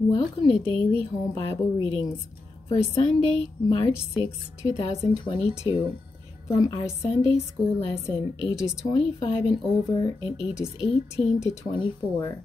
Welcome to Daily Home Bible Readings for Sunday, March 6, 2022, from our Sunday school lesson, ages 25 and over and ages 18 to 24.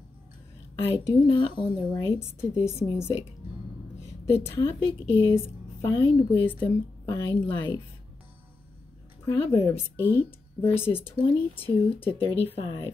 I do not own the rights to this music. The topic is Find Wisdom, Find Life. Proverbs 8, verses 22 to 35.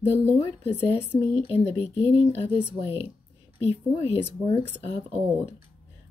The Lord possessed me in the beginning of his way before his works of old.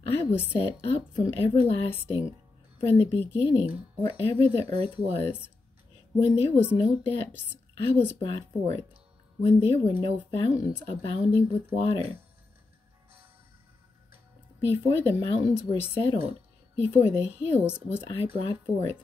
I was set up from everlasting, from the beginning, or ever the earth was. When there was no depths, I was brought forth, when there were no fountains abounding with water. Before the mountains were settled, before the hills was I brought forth,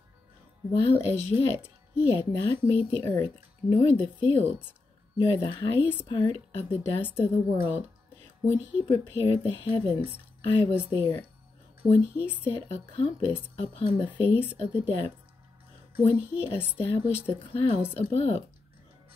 while as yet he had not made the earth, nor the fields, nor the highest part of the dust of the world. When he prepared the heavens, I was there. When he set a compass upon the face of the depth. When he established the clouds above.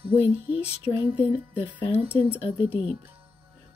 When he strengthened the fountains of the deep.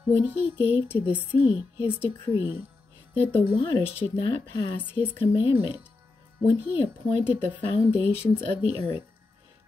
When he gave to the sea his decree, that the waters should not pass his commandment. When he appointed the foundations of the earth.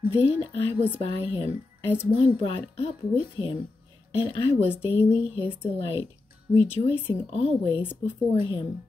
Then I was by him, as one brought up with him and I was daily his delight, rejoicing always before him,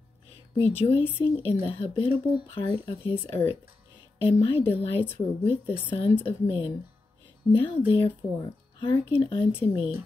rejoicing in the habitable part of his earth, and my delights were with the sons of men. Now therefore hearken unto me,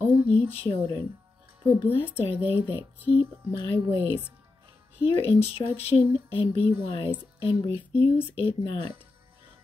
O ye children, for blessed are they that keep my ways. Hear instruction and be wise, and refuse it not.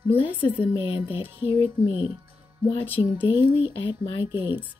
Blessed is the man that heareth me, watching daily at my gates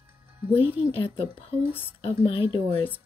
waiting at the posts of my doors.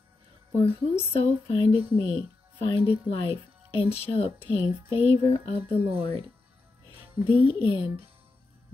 For whoso findeth me findeth life, and shall obtain favor of the Lord. The end.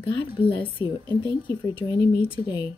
God bless you, and thank you for joining me today.